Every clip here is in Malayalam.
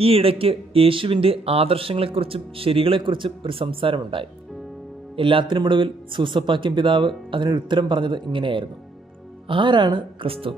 ഈ ഇടയ്ക്ക് യേശുവിന്റെ ആദർശങ്ങളെക്കുറിച്ചും ശരികളെക്കുറിച്ചും ഒരു സംസാരമുണ്ടായി. എല്ലാത്തിനുമൊടുവിൽ സൂസപ്പാക്യം പിതാവ് അതിനൊരു ഉത്തരം പറഞ്ഞത് ഇങ്ങനെയായിരുന്നു. ആരാണ് ക്രിസ്തു?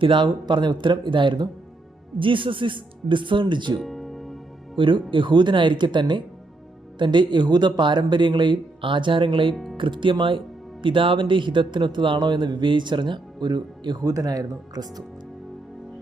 പിതാവ് പറഞ്ഞ ഉത്തരം ഇതായിരുന്നു. ജീസസ് ഇസ് ഡിസേൺഡ് ജ്യൂ ഒരു യഹൂദനായിരിക്കെ തന്നെ തന്റെ യഹൂദ പാരമ്പര്യങ്ങളെയും ആചാരങ്ങളെയും കൃത്യമായി പിതാവിന്റെ ഹിതത്തിനൊത്തതാണോ എന്ന് വിവേചിച്ചറിഞ്ഞ ഒരു യഹൂദനായിരുന്നു ക്രിസ്തു.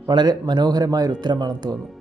വളരെ മനോഹരമായൊരു ഉത്തരമാണെന്ന് തോന്നുന്നു.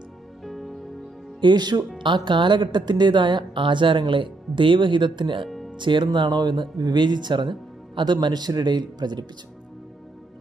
യേശു ആ കാലഘട്ടത്തിന്റെതായ ആചാരങ്ങളെ ദൈവഹിതത്തിന് ചേർന്നതാണോ എന്ന് വിവേചിച്ചറിഞ്ഞ് അത് മനുഷ്യരിടയിൽ പ്രചരിപ്പിച്ചു.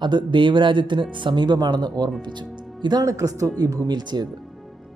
അത് ദൈവരാജ്യത്തിന് സമീപമാണെന്ന് ഓർമ്മിപ്പിച്ചു. ഇതാണ് ക്രിസ്തു ഈ ഭൂമിയിൽ ചെയ്തത്.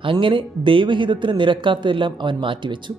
അങ്ങനെ ദൈവഹിതത്തിന് നിരക്കാത്തതെല്ലാം അവൻ മാറ്റിവെച്ചു.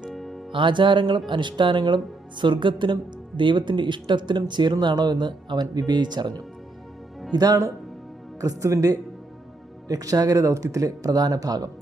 ആചാരങ്ങളും അനുഷ്ഠാനങ്ങളും സ്വർഗത്തിനും ദൈവത്തിന്റെ ഇഷ്ടത്തിനും ചേർന്നതാണോ എന്ന് അവൻ വിവേചിച്ചറിഞ്ഞു. ഇതാണ് ക്രിസ്തുവിന്റെ രക്ഷാകര ദൗത്യത്തിലെ പ്രധാന ഭാഗം.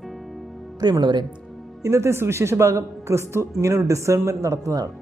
പ്രിയമുള്ളവരെ ഇന്നത്തെ സുവിശേഷ ഭാഗം ക്രിസ്തു ഇങ്ങനെ ഒരു ഡിസേൺമെന്റ് നടത്തുന്നതാണ്.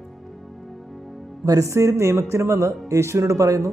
വരിസേരും നിയമത്തിനും വന്ന് യേശുവിനോട് പറയുന്നു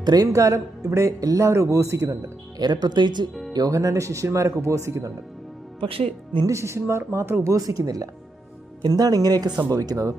ഇത്രയും കാലം ഇവിടെ എല്ലാവരും ഉപവസിക്കുന്നുണ്ട്. ഏറെ പ്രത്യേകിച്ച് യോഹന്നാന്റെ ശിഷ്യന്മാരൊക്കെ ഉപവസിക്കുന്നുണ്ട്. പക്ഷേ നിന്റെ ശിഷ്യന്മാർ മാത്രം ഉപവസിക്കുന്നില്ല. എന്താണ് ഇങ്ങനെയൊക്കെ സംഭവിക്കുന്നത്?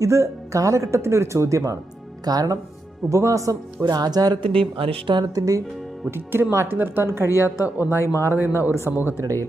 ഇത് കാലഘട്ടത്തിന്റെ ഒരു ചോദ്യമാണ്. കാരണം ഉപവാസം ഒരു ആചാരത്തിന്റെയും അനുഷ്ഠാനത്തിന്റെയും ഒരിക്കലും മാറ്റി നിർത്താൻ കഴിയാത്ത ഒന്നായി മാറി നിന്ന ഒരു സമൂഹത്തിനിടയിൽ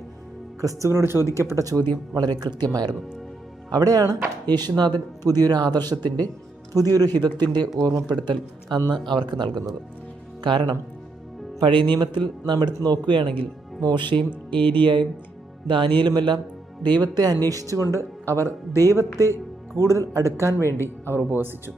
ക്രിസ്തുവിനോട് ചോദിക്കപ്പെട്ട ചോദ്യം വളരെ കൃത്യമായിരുന്നു. അവിടെയാണ് യേശുനാഥൻ പുതിയൊരു ആദർശത്തിന്റെ പുതിയൊരു ഹിതത്തിന്റെ ഓർമ്മപ്പെടുത്തൽ അന്ന് അവർക്ക് നൽകുന്നത്. കാരണം പഴയ നിയമത്തിൽ നാം എടുത്ത് നോക്കുകയാണെങ്കിൽ മോശയും ഏരിയയും ദാനിയലുമെല്ലാം ദൈവത്തെ അന്വേഷിച്ചുകൊണ്ട് അവർ ദൈവത്തെ കൂടുതൽ അടുക്കാൻ വേണ്ടി അവർ ഉപവസിച്ചു.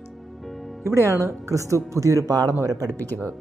ഇവിടെയാണ് ക്രിസ്തു പുതിയൊരു പാഠം അവരെ പഠിപ്പിക്കുന്നത്.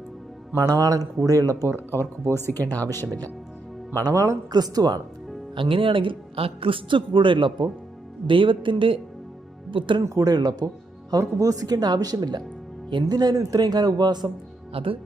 മണവാളൻ കൂടെയുള്ളപ്പോൾ അവർക്ക് ഉപവസിക്കേണ്ട ആവശ്യമില്ല. മണവാളൻ ക്രിസ്തുവാണ്. അങ്ങനെയാണെങ്കിൽ ആ ക്രിസ്തു കൂടെയുള്ളപ്പോൾ ദൈവത്തിന്റെ പുത്രൻ കൂടെയുള്ളപ്പോൾ അവർക്ക് ഉപവസിക്കേണ്ട ആവശ്യമില്ല. എന്തിനായിരുന്നു ഇത്രയും കാലം ഉപവാസം? അത്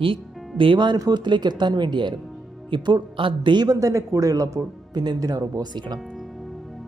ഈ ദൈവാനുഭവത്തിലേക്ക് എത്താൻ വേണ്ടിയായിരുന്നു. ഇപ്പോൾ ആ ദൈവം തന്നെ കൂടെയുള്ളപ്പോൾ പിന്നെ എന്തിനവർ ഉപവസിക്കണം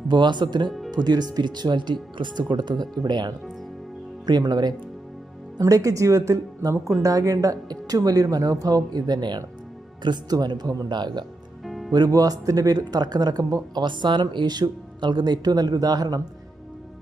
ഉപവാസത്തിന് പുതിയൊരു സ്പിരിച്വാലിറ്റി ക്രിസ്തു കൊടുത്തത് ഇവിടെയാണ്. പ്രിയമുള്ളവരെ നമ്മുടെയൊക്കെ ജീവിതത്തിൽ നമുക്കുണ്ടാകേണ്ട ഏറ്റവും വലിയൊരു മനോഭാവം ഇത് തന്നെയാണ്. ക്രിസ്തു അനുഭവം ഉണ്ടാകുക. ഒരു ഉപവാസത്തിന്റെ പേര് തർക്കം നടക്കുമ്പോൾ അവസാനം യേശു നൽകുന്ന ഏറ്റവും നല്ലൊരു ഉദാഹരണം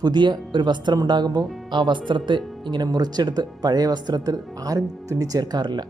പുതിയ ഒരു വസ്ത്രമുണ്ടാകുമ്പോൾ ആ വസ്ത്രത്തെ ഇങ്ങനെ മുറിച്ചെടുത്ത് പഴയ വസ്ത്രത്തിൽ ആരും തുന്നിച്ചേർക്കാറില്ല.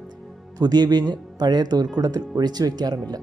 പുതിയ വീഞ്ഞ് പഴയ തോൽക്കൂടത്തിൽ ഒഴിച്ചു വയ്ക്കാറുമില്ല.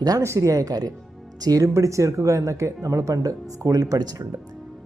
ഇതാണ് ശരിയായ കാര്യം. ചേരുംപിടി ചേർക്കുക എന്നൊക്കെ നമ്മൾ പണ്ട് സ്കൂളിൽ പഠിച്ചിട്ടുണ്ട്.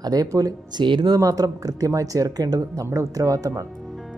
അതേപോലെ ചേരുന്നത് മാത്രം കൃത്യമായി ചേർക്കേണ്ടത് നമ്മുടെ ഉത്തരവാദിത്തമാണ്.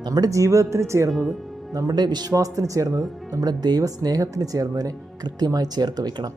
നമ്മുടെ ജീവിതത്തിന് ചേർന്നത് നമ്മുടെ വിശ്വാസത്തിന് ചേർന്നത് നമ്മുടെ ദൈവസ്നേഹത്തിന് ചേർന്നതിനെ കൃത്യമായി ചേർത്ത് വയ്ക്കണം.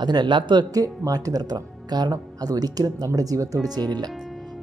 അതിനല്ലാത്തതൊക്കെ മാറ്റി നിർത്തണം. കാരണം അതൊരിക്കലും നമ്മുടെ ജീവിതത്തോട് ചേരില്ല.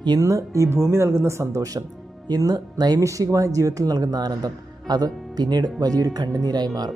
ഇന്ന് ഈ ഭൂമി നൽകുന്ന സന്തോഷം ഇന്ന് നൈമിഷികമായ ജീവിതത്തിൽ നൽകുന്ന ആനന്ദം അത് പിന്നീട് വലിയൊരു കണ്ണുനീരായി മാറും.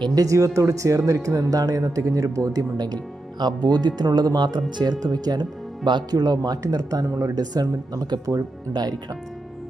എന്റെ ജീവിതത്തോട് ചേർന്നിരിക്കുന്നത് എന്താണ് എന്ന തികഞ്ഞൊരു ബോധ്യമുണ്ടെങ്കിൽ ആ ബോധ്യത്തിനുള്ളത് മാത്രം ചേർത്ത് വയ്ക്കാനും ബാക്കിയുള്ളവ മാറ്റി നിർത്താനുമുള്ള ഒരു ഡിസേൺമെന്റ് നമുക്കെപ്പോഴും ഉണ്ടായിരിക്കണം.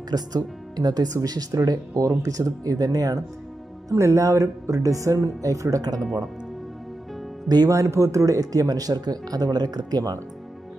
ക്രിസ്തു ഇന്നത്തെ സുവിശേഷത്തിലൂടെ ഓർമ്മിപ്പിച്ചതും ഇതുതന്നെയാണ്. നമ്മളെല്ലാവരും ഒരു ഡിസേൺമെന്റ് ലൈഫിലൂടെ കടന്നു പോകണം ദൈവാനുഭവത്തിലൂടെ എത്തിയ മനുഷ്യർക്ക് അത് വളരെ കൃത്യമാണ്.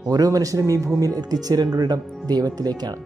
ഓരോ മനുഷ്യരും ഈ ഭൂമിയിൽ എത്തിച്ചേരേണ്ട ഇടം ദൈവത്തിലേക്കാണ്.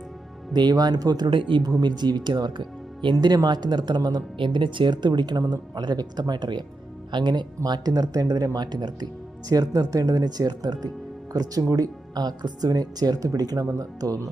ദൈവാനുഭവത്തിലൂടെ ഈ ഭൂമിയിൽ ജീവിക്കുന്നവർക്ക് എന്തിനെ മാറ്റി നിർത്തണമെന്നും എന്തിനെ ചേർത്ത് പിടിക്കണമെന്നും വളരെ വ്യക്തമായിട്ടറിയാം. അങ്ങനെ മാറ്റി നിർത്തേണ്ടതിനെ മാറ്റി നിർത്തി ചേർത്ത് നിർത്തേണ്ടതിനെ ചേർത്ത് നിർത്തി കുറച്ചും കൂടി ആ ക്രിസ്തുവിനെ ചേർത്ത് പിടിക്കണമെന്ന് തോന്നുന്നു.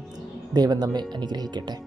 ദൈവം നമ്മെ അനുഗ്രഹിക്കട്ടെ.